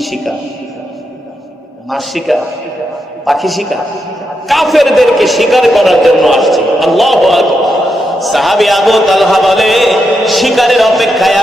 শিকার পাখি শিকার কাফেরদেরকে শিকার করার জন্য আসছে। আল্লাহ সাহাবি আবু তালহা বলে, শিকারের অপেক্ষায়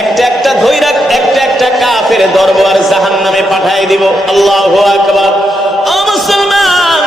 একটা একটা একটা একটা কাফের দরবার জাহান নামে দিব। আল্লাহ আকবার। মুসলমান,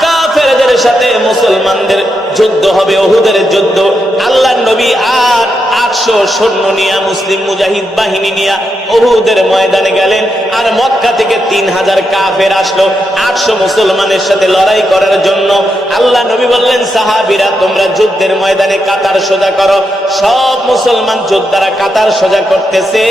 কাফেরদের সাথে মুসলমানদের যুদ্ধ হবে, ওহুদের যুদ্ধ। আল্লাহ নবী আর আটশো সৈন্য নিয়া, মুসলিম মুজাহিদ বাহিনী নিয়া ওহুদের ময়দানে গেলেন আর মক্কা থেকে তিন হাজার কাফের আসলো। আটশো মুসলমানের সাথে লড়াই করার জন্য আল্লাহ নবী বললেন, সাহাবিরা, তোমরা যুদ্ধের ময়দানে কাতার সোজা করো। সব মুসলমান যোদ্ধারা কাতার সোজা করতেছে।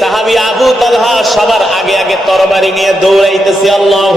সাহাবি আবু তালহা সবার আগে আগে তরবারি নিয়ে দৌড়াইতেছে। আল্লাহ